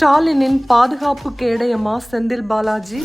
ஸ்டாலினின் பாதுகாப்பு கேடயமா செந்தில் பாலாஜி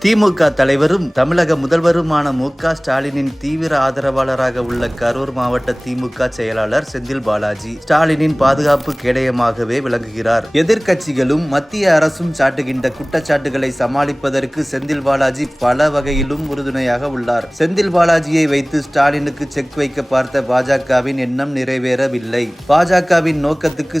திமுக தலைவரும் தமிழக முதல்வருமான மு க ஸ்டாலினின் தீவிர ஆதரவாளராக உள்ள கரூர் மாவட்ட திமுக செயலாளர் செந்தில் பாலாஜி ஸ்டாலினின் பாதுகாப்பு கேடயமாகவே விளங்குகிறார். எதிர்க்கட்சிகளும் மத்திய அரசும் சாட்டுகின்ற குற்றச்சாட்டுகளை சமாளிப்பதற்கு செந்தில் பாலாஜி பல வகையிலும் உறுதுணையாக உள்ளார். செந்தில் பாலாஜியை வைத்து ஸ்டாலினுக்கு செக் வைக்க பார்த்த பாஜகவின் எண்ணம் நிறைவேறவில்லை. பாஜகவின் நோக்கத்துக்கு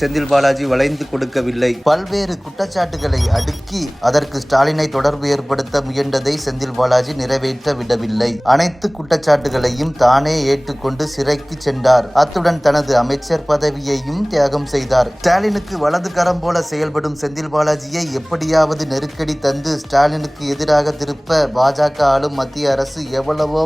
செந்தில் பாலாஜி வளைந்து கொடுக்கவில்லை. பல்வேறு குற்றச்சாட்டுகளை அடுக்கி அதற்கு ஸ்டாலினை தொடர்பு ஏற்படுத்த முயன்றதை செந்தில் பாலாஜி நிறைவேற்ற விடவில்லை. அனைத்து குற்றச்சாட்டுகளையும் தானே ஏற்றுக்கொண்டு சிறைக்கு சென்றார். அத்துடன் தனது அமைச்சர் பதவியையும் தியாகம் செய்தார். ஸ்டாலினுக்கு வலது கரம் போல செயல்படும் செந்தில் பாலாஜியை எப்படியாவது நெருக்கடி தந்து ஸ்டாலினுக்கு எதிராக திருப்ப பாஜக ஆளும் மத்திய அரசு எவ்வளவோ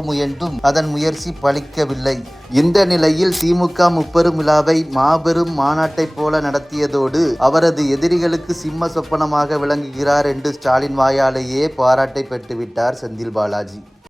முயன்றும் அதன் முயற்சி பலிக்கவில்லை. இந்த நிலையில் திமுக முப்பெரும் விழாவை மாபெரும் மாநாட்டைப் போல நடத்தியதோடு அவரது எதிரிகளுக்கு சிம்ம சொப்பனமாக விளங்குகிறார் என்று ஸ்டாலின் வாயாலேயே பாராட்டை பெற்றுவிட்டார் செந்தில் பாலாஜி.